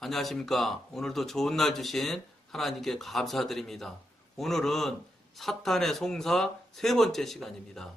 안녕하십니까. 오늘도 좋은 날 주신 하나님께 감사드립니다. 오늘은 사탄의 송사 세 번째 시간입니다.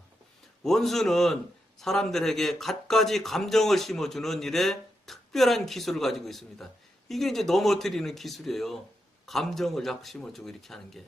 원수는 사람들에게 갖가지 감정을 심어주는 일에 특별한 기술을 가지고 있습니다. 이게 이제 넘어뜨리는 기술이에요. 감정을 자꾸 심어주고 이렇게 하는 게.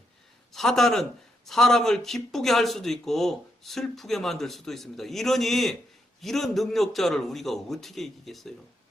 사단은 사람을 기쁘게 할 수도 있고 슬프게 만들 수도 있습니다. 이러니 이런 능력자를 우리가 어떻게 이기겠어요?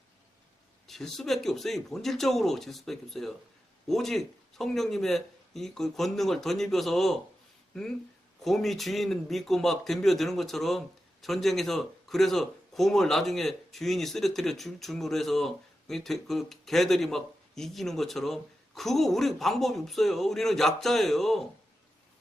질 수밖에 없어요. 본질적으로 질 수밖에 없어요. 오직 성령님의 이그 권능을 덧입어서 음? 곰이 주인은 믿고 막 덤벼드는 것처럼 전쟁에서 그래서 곰을 나중에 주인이 쓰러뜨려 주- 줌으로 해서 그 개들이 막 이기는 것처럼 그거 우리 방법이 없어요. 우리는 약자예요.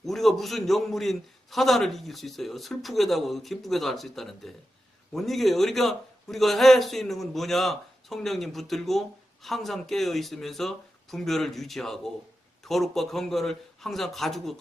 우리가 무슨 영물인 사단을 이길 수 있어요. 슬프게도 하고 기쁘게도 할 수 있다는데 못 이겨요. 그러니까 우리가 할 수 있는 건 뭐냐? 성령님 붙들고 항상 깨어 있으면서 분별을 유지하고 거룩과 경건을 항상 가지고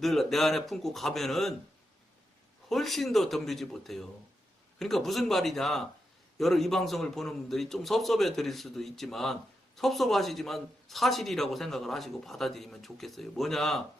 늘 내 안에 품고 가면은 훨씬 더 덤비지 못해요. 그러니까 무슨 말이냐? 여러 이 방송을 보는 분들이 좀 섭섭해 드릴 수도 있지만 섭섭하시지만 사실이라고 생각을 하시고 받아들이면 좋겠어요. 뭐냐?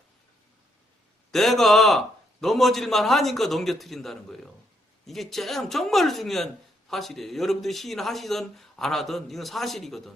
내가 넘어질만 하니까 넘겨뜨린다는 거예요. 이게 참 정말 중요한 사실이에요. 여러분들이 시인 하시든 안 하든 이건 사실이거든.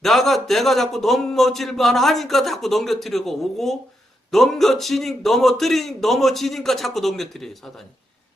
내가 내가 자꾸 넘어질만 하니까 자꾸 넘겨뜨리고 오고 넘겨지니 넘어뜨리 넘어지니까 자꾸 넘겨뜨려요 사단이.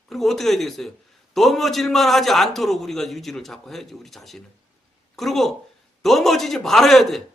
그리고 어떻게 해야 되겠어요? 넘어질만 하지 않도록 우리가 유지를 자꾸 해야지 우리 자신을. 그리고 넘어지지 말아야 돼.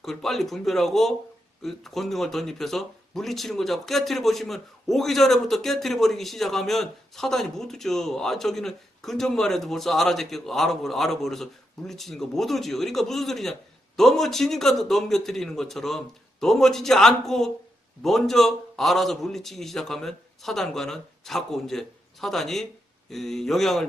그걸 빨리 분별하고 그 권능을 덧입혀서 물리치는 걸 자꾸 깨뜨려 보시면 오기 전에부터 깨뜨려 버리기 시작하면 사단이 못 오죠. 아 저기는 근접만 해도 벌써 알아제끼고 알아버려 알아버려서 물리치는 거 못 오지요. 그러니까 무슨 소리냐? 넘어지니까 넘겨뜨리는 것처럼 넘어지지 않고 먼저 알아서 물리치기 시작하면 사단과는 자꾸 이제 사단이 이, 영향을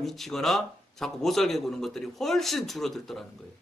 미치거나 자꾸 못 살게 구는 것들이 훨씬 줄어들더라는 거예요.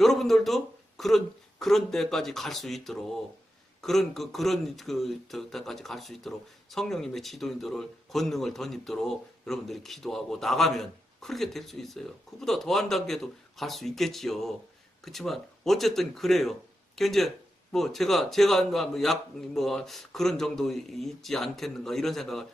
여러분들도 그런 그런 데까지 갈 수 있도록 그런 그 그런 그 저- 데까지 갈 수 있도록 성령님의 지도인들을 권능을 덧입도록 여러분들이 기도하고 나가면 그렇게 될 수 있어요. 그보다 더한 단계도 갈 수 있겠지요. 그렇지만 어쨌든 그래요. 그 이제 뭐 제가 제가 뭐약뭐 그런 정도 있지 않겠는가 이런 생각을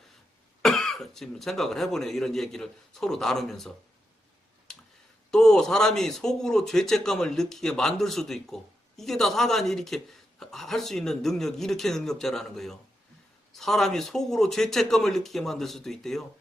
지금 생각을 해보네 이런 얘기를 서로 나누면서 또 사람이 속으로 죄책감을 느끼게 만들 수도 있고 이게 다 사단이 이렇게 할 수 있는 능력 이렇게 능력자라는 거예요. 사람이 속으로 죄책감을 느끼게 만들 수도 있대요.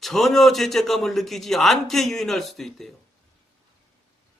전혀 죄책감을 느끼지 않게 유인할 수도 있대요.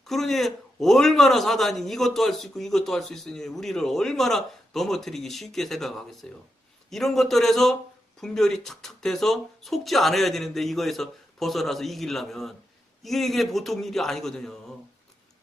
그러니 얼마나 사단이 이것도 할 수 있고 이것도 할 수 있으니 우리를 얼마나 넘어뜨리기 쉽게 생각하겠어요. 이런 것들에서 분별이 착착 돼서 속지 않아야 되는데 이거에서 벗어나서 이기려면 이게 이게 보통 일이 아니거든요.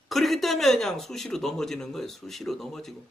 그렇기 때문에 그냥 수시로 넘어지는 거예요. 수시로 넘어지고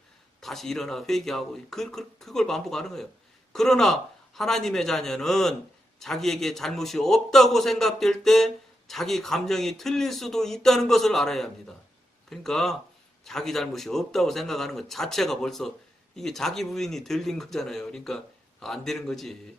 다시 일어나 회개하고 그, 그 그걸 반복하는 거예요. 그러나 하나님의 자녀는 자기에게 잘못이 없다고 생각될 때 자기 감정이 틀릴 수도 있다는 것을 알아야 합니다. 그러니까 자기 잘못이 없다고 생각하는 것 자체가 벌써 이게 자기 부인이 들린 거잖아요. 그러니까 안 되는 거지.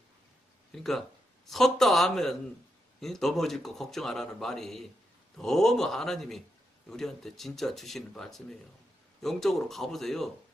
그러니까 섰다 하면 이 넘어질 거 걱정 안 하는 말이 너무 하나님이 우리한테 진짜 주시는 말씀이에요. 영적으로 가보세요.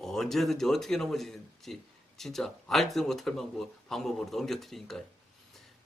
언제든지 어떻게 넘어지는지 진짜 알지도 못할 방법, 방법으로 넘겨뜨리니까요.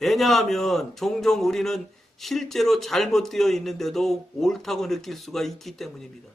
왜냐하면 종종 우리는 실제로 잘못되어 있는데도 옳다고 느낄 수가 있기 때문입니다.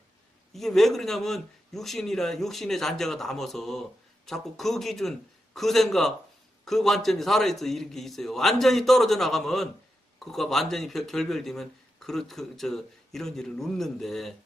이게 왜 그러냐면 육신이라 육신의 잔재가 남아서 자꾸 그 기준, 그 생각, 그 관점이 살아있어 이런 게 있어요. 완전히 떨어져 나가면 그거 완전히 별- 결별되면 그렇 그, 저 이런 일은 없는데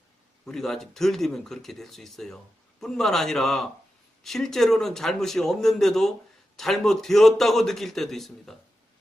우리가 아직 덜 되면 그렇게 될 수 있어요. 뿐만 아니라 실제로는 잘못이 없는데도 잘못되었다고 느낄 때도 있습니다.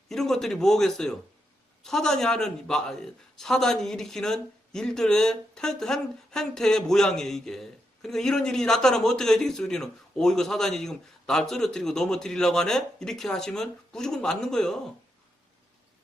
이런 것들이 뭐겠어요? 사단이 하는 마- 사단이 일으키는 일들의 태- 행, 행태의 모양이에요 이게. 그러니까 이런 일이 나타나면 어떻게 해야 되겠어요 우리는? 오 이거 사단이 지금 날 쓰러뜨리고 넘어뜨리려고 하네? 이렇게 하시면 무조건 맞는 거예요.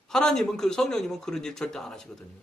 하나님은 그 성령님은 그런 일 절대 안 하시거든요.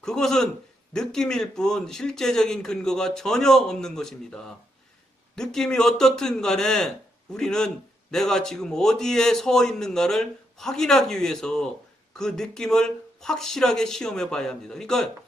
그것은 느낌일 뿐 실제적인 근거가 전혀 없는 것입니다. 느낌이 어떻든 간에 우리는 내가 지금 어디에 서 있는가를 확인하기 위해서 그 느낌을 확실하게 시험해 봐야 합니다. 그러니까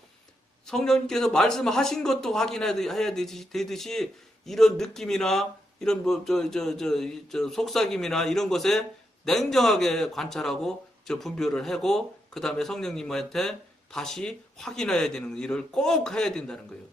성령님께서 말씀하신 것도 확인해야 되듯이, 이런 느낌이나 이런 뭐저저저저 속삭임이나 이런 것에 냉정하게 관찰하고 저 분별을 하고 그 다음에 성령님한테 다시 확인해야 되는 일을 꼭 해야 된다는 거예요.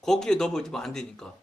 거기에 넘어지면 안 되니까.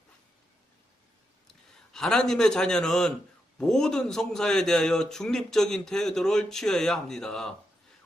하나님의 자녀는 모든 송사에 대하여 중립적인 태도를 취해야 합니다.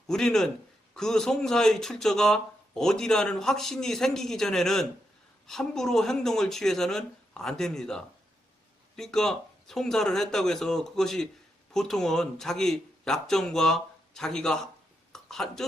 우리는 그 송사의 출처가 어디라는 확신이 생기기 전에는 함부로 행동을 취해서는 안 됩니다. 그러니까 송사를 했다고 해서 그것이 보통은 자기 약점과 자기가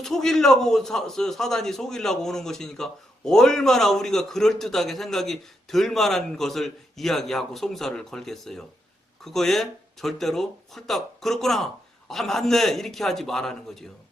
속이려고 사단이 속이려고 오는 것이니까 얼마나 우리가 그럴듯하게 생각이 들 만한 것을 이야기하고 송사를 걸겠어요. 그거에 절대로 홀딱 그렇구나. 아 맞네. 이렇게 하지 말라는 거죠.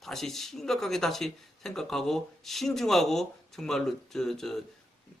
다시 심각하게 다시 생각하고 신중하고 정말로 저 저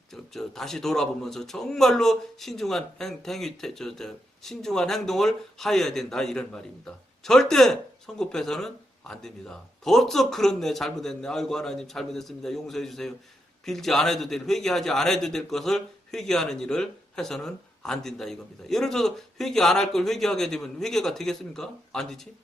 저, 저, 다시 돌아보면서 정말로 신중한 행, 행위, 저, 저, 신중한 행동을 하여야 된다 이런 말입니다. 절대 성급해서는 안 됩니다. 덥석 그렇네 잘못했네 아이고 하나님 잘못했습니다 용서해 주세요. 빌지 않아도 될 회개하지 않아도 될 것을 회개하는 일을 해서는 안 된다 이겁니다. 예를 들어서 회개 안 할 걸 회개하게 되면 회개가 되겠습니까? 안 되지.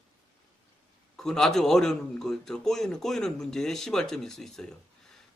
그건 아주 어려운 그, 저, 꼬이는 꼬이는 문제의 시발점일 수 있어요.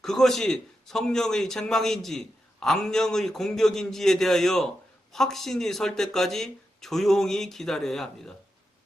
그것이 성령의 책망인지 악령의 공격인지에 대하여 확신이 설 때까지 조용히 기다려야 합니다.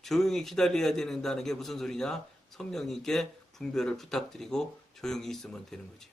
조용히 기다려야 된다는 게 무슨 소리냐? 성령님께 분별을 부탁드리고 조용히 있으면 되는 거지.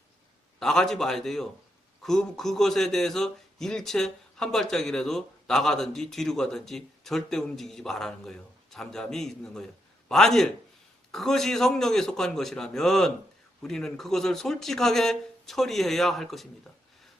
나가지 마야 돼요. 그, 그것에 대해서 일체 한 발짝이라도 나가든지 뒤로 가든지 절대 움직이지 말라는 거예요. 잠잠히 있는 거예요. 만일 그것이 성령에 속한 것이라면 우리는 그것을 솔직하게 처리해야 할 것입니다.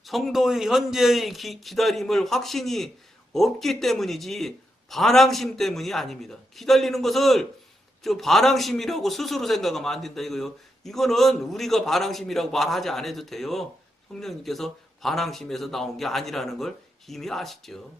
성도의 현재의 기, 기다림을 확신이 없기 때문이지 반항심 때문이 아닙니다. 기다리는 것을 저 반항심이라고 스스로 생각하면 안 된다 이거요. 이거는 우리가 반항심이라고 말하지 않아도 돼요. 성령님께서 반항심에서 나온 게 아니라는 걸 이미 아시죠.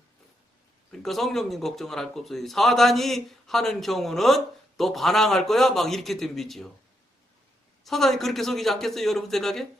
그러니까 성령님 걱정을 할 거 없어요. 사단이 하는 경우는 너 반항할 거야? 막 이렇게 덤비지요. 사단이 그렇게 속이지 않겠어요? 여러분 생각에?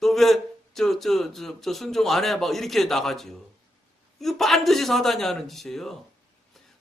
너 왜 저 저 저 저 순종 안 해? 막 이렇게 나가지요. 이거 반드시 사단이 하는 짓이에요.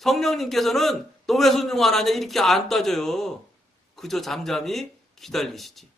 성령님께서는 너 왜 순종 안 하냐? 이렇게 안 따져요. 그저 잠잠히 기다리시지.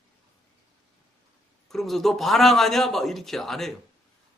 그러면서 너 반항하냐? 막 이렇게 안 해요.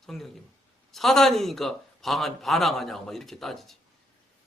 성령님은. 사단이니까 반항, 반항하냐? 막 이렇게 따지지.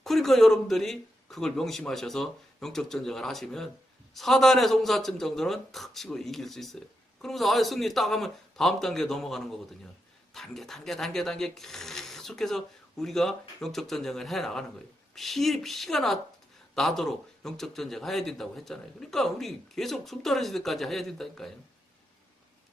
그러니까 여러분들이 그걸 명심하셔서 영적 전쟁을 하시면 사단의 송사점 정도는 탁 치고 이길 수 있어요. 그러면서 아 승리 딱 하면 다음 단계에 넘어가는 거거든요. 단계 단계 단계 단계 계속해서 우리가 영적 전쟁을 해 나가는 거예요. 피 피가 나 나도록 영적 전쟁 해야 된다고 했잖아요. 그러니까 우리 계속 숨 떨어질 때까지 해야 된다니까요.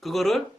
그거를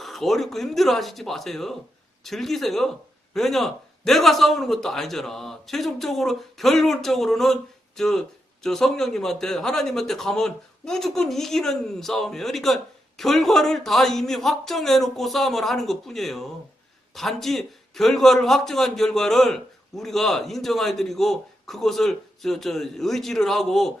어렵고 힘들어 하시지 마세요. 즐기세요. 왜냐? 내가 싸우는 것도 아니잖아. 최종적으로, 결론적으로는 저, 저 성령님한테, 하나님한테 가면 무조건 이기는 싸움이에요. 그러니까 결과를 다 이미 확정해 놓고 싸움을 하는 것 뿐이에요. 단지 결과를 확정한 결과를 우리가 인정해드리고 그것을 저, 저 의지를 하고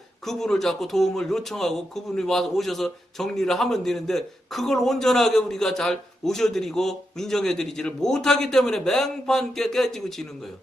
그분을 자꾸 도움을 요청하고 그분이 와서 오셔서 정리를 하면 되는데 그걸 온전하게 우리가 잘 오셔드리고 인정해드리지를 못하기 때문에 맹판 깨, 깨지고 지는 거예요.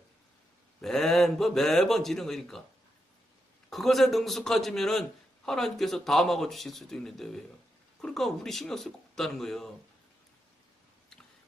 매, 뭐, 매번 지는 거니까. 그것에 능숙해지면은 하나님께서 다 막아주실 수도 있는데 왜요? 그러니까 우리 신경 쓸 거 없다는 거예요.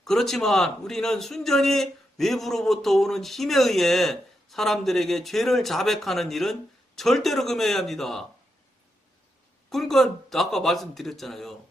그렇지만 우리는 순전히 외부로부터 오는 힘에 의해 사람들에게 죄를 자백하는 일은 절대로 금해야 합니다. 그러니까 아까 말씀드렸잖아요.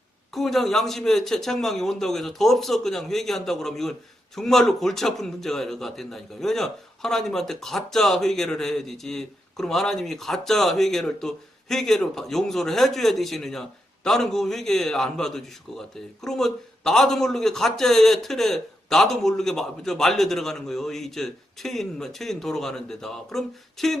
그 그냥 양심의 책망이 온다고 해서 더 없어 그냥 회개한다고 그러면 이건 정말로 골치 아픈 문제가 된다니까. 왜냐 하나님한테 가짜 회개를 해야 되지. 그럼 하나님이 가짜 회개를 또 회개를 용서를 해줘야 되시느냐? 나는 그 회개 안 받아주실 것 같아. 그러면 나도 모르게 가짜의 틀에 나도 모르게 말려 들어가는 거예요. 이제 체인 체인 돌아가는 데다. 그럼 체인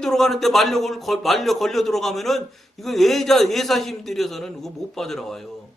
돌아가는 데 말려 말려 걸려 들어가면은 이거 예자 예사심 들여서는 그거 못 받으러와요.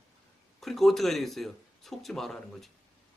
그러니까 어떻게 해야 되겠어요? 속지 말라는 거지.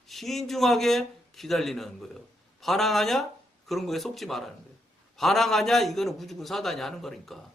신중하게 기다리는 거예요. 반항하냐? 그런 거에 속지 말라는 거예요. 반항하냐? 이거는 무조건 사단이 하는 거니까.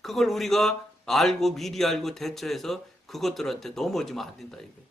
그걸 우리가 알고 미리 알고 대처해서 그것들한테 넘어지면 안 된다 이거예요.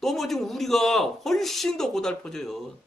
넘어지면 우리가 훨씬 더 고달퍼져요.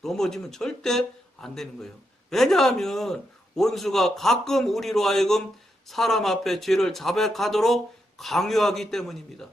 넘어지면 절대 안 되는 거예요. 왜냐하면 원수가 가끔 우리로 하여금 사람 앞에 죄를 자백하도록 강요하기 때문입니다.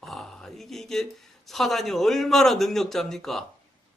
아, 이게, 이게 사단이 얼마나 능력자입니까?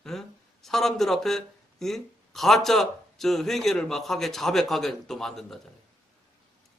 응? 사람들 앞에 이? 가짜 저 회개를 막 하게 자백하게 또 만든다잖아요.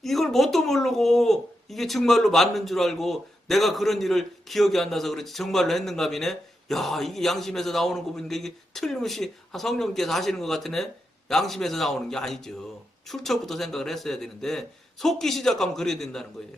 이걸 뭣도 모르고 이게 정말로 맞는 줄 알고 내가 그런 일을 기억이 안 나서 그렇지 정말로 했는가 비네. 야, 이게 양심에서 나오는 거 보니까 이게 틀림없이 성령께서 하시는 것 같으네. 양심에서 나오는 게 아니죠. 출처부터 생각을 했어야 되는데 속기 시작하면 그래야 된다는 거예요.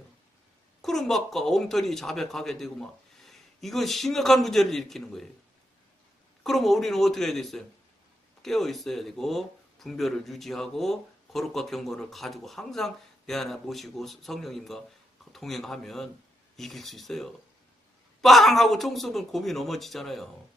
그럼 막 엉터리 자백하게 되고 막 이건 심각한 문제를 일으키는 거예요. 그러면 우리는 어떻게 해야 되겠어요? 깨어 있어야 되고 분별을 유지하고 거룩과 경건을 가지고 항상 내 안에 모시고 성령님과 동행하면 이길 수 있어요. 빵 하고 총 쏘면 곰이 넘어지잖아요.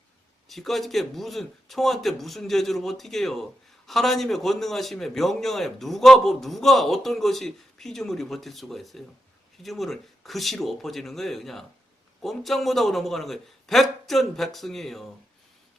지까지 게 무슨 총한테 무슨 재주로 버티게요. 하나님의 권능하심에 명령하에 누가 뭐 누가 어떤 것이 피조물이 버틸 수가 있어요. 피조물은 그시로 엎어지는 거예요. 그냥 꼼짝 못하고 넘어가는 거예요. 백전백승이에요.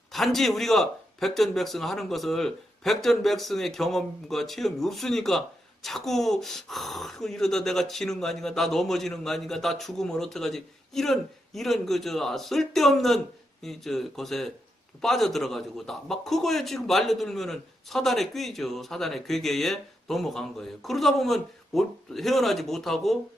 단지 우리가 백전백승 하는 것을 백전백승의 경험과 체험이 없으니까 자꾸 하, 이거 이러다 내가 지는 거 아닌가 나 넘어지는 거 아닌가 나 죽으면 어떡하지? 이런 이런 그저 쓸데없는 이저 것에 빠져들어 가지고 나 막 그거에 지금 말려들면은 사단의 꾀죠. 사단의 괴계에 넘어간 거예요. 그러다 보면 못- 헤어나지 못하고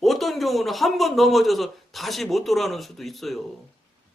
어떤 경우는 한 번 넘어져서 다시 못 돌아오는 수도 있어요.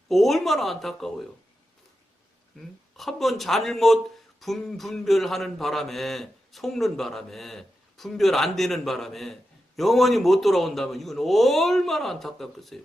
얼마나 안타까워요. 한 번 잘못 분, 분별하는 바람에 속는 바람에 분별 안 되는 바람에 영원히 못 돌아온다면 이건 얼마나 안타깝겠어요.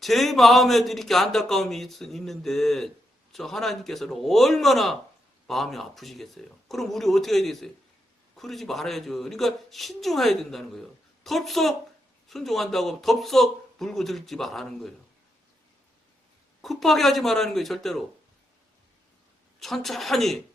제 마음에도 이렇게 안타까움이 있, 있는데 저 하나님께서는 얼마나 마음이 아프시겠어요. 그럼 우리 어떻게 해야 되겠어요? 그러지 말아야죠. 그러니까 신중해야 된다는 거예요. 덥석 순종한다고 덥석 물고 들지 말라는 거예요. 급하게 하지 말라는 거예요. 절대로. 천천히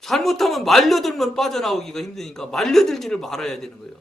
잘못하면 말려들면 빠져나오기가 힘드니까 말려들지를 말아야 되는 거예요.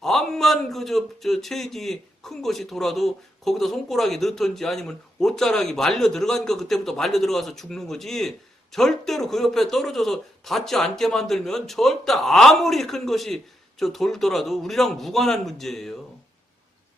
암만 그저 저 체지 큰 것이 돌아도 거기다 손가락이 넣던지 아니면 옷자락이 말려 들어가니까 그때부터 말려 들어가서 죽는 거지. 절대로 그 옆에 떨어져서 닿지 않게 만들면 절대 아무리 큰 것이 저 돌더라도 우리랑 무관한 문제예요.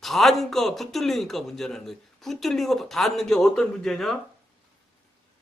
닿으니까 붙들리니까 문제라는 거예요. 붙들리고 닿는 게 어떤 문제냐?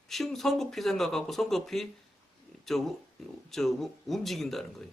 심 성급히 생각하고 성급히 저, 우- 저 우- 움직인다는 거예요.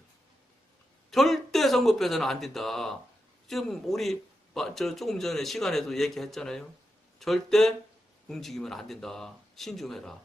절대 성급해서는 안 된다. 지금 우리 마- 저 조금 전에 시간에도 얘기했잖아요. 절대 움직이면 안 된다. 신중해라.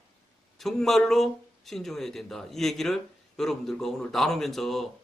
정말로 신중해야 된다. 이 얘기를 여러분들과 오늘 나누면서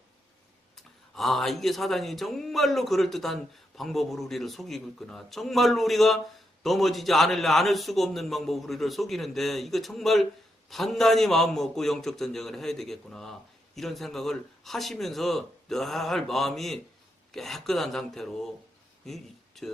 아 이게 사단이 정말로 그럴듯한 방법으로 우리를 속이고 있구나. 정말로 우리가 넘어지지 않을래 않을 수가 없는 방법으로 우리를 속이는데 이거 정말 단단히 마음 먹고 영적 전쟁을 해야 되겠구나. 이런 생각을 하시면서 늘 마음이 깨끗한 상태로 이, 저,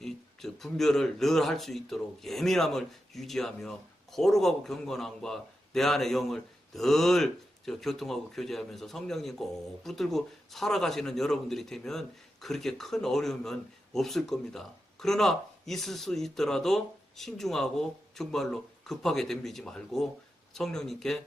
이, 저 분별을 늘 할 수 있도록 예민함을 유지하며 거룩하고 경건함과 내 안의 영을 늘저 교통하고 교제하면서 성령님 꼭 붙들고 살아가시는 여러분들이 되면 그렇게 큰 어려움은 없을 겁니다. 그러나 있을 수 있더라도 신중하고 정말로 급하게 덤비지 말고 성령님께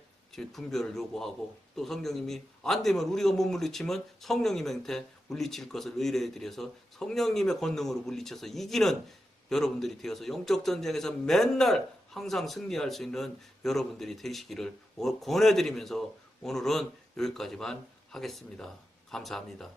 분별을 요구하고 또 성령님이 안 되면 우리가 못 물리치면 성령님한테 물리칠 것을 의뢰해 드려서 성령님의 권능으로 물리쳐서 이기는 여러분들이 되어서 영적 전쟁에서 맨날 항상 승리할 수 있는 여러분들이 되시기를 권해드리면서 오늘은 여기까지만 하겠습니다. 감사합니다.